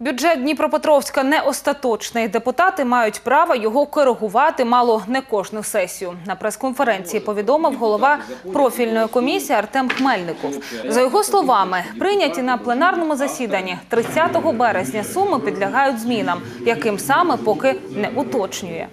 Бюджет Дніпропетровська не остаточний. Депутати мають право його коригувати мало не кожну сесію. На прес-конференції повідомив голова профільної комісії Артем Хмельников. За його словами, прийняті на пленарному засіданні 30 березня суми підлягають змінам, яким саме поки не уточнює.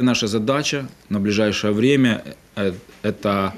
Наша задача на ближайшее время э, – это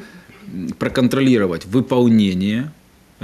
м, проконтролировать выполнение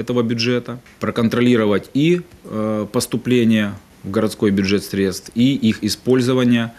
этого бюджета, проконтролировать и э, поступление в городской бюджет средств, и их использование,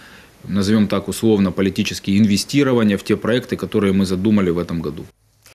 назовем так условно, политические инвестирования в те проекты, которые мы задумали в этом году.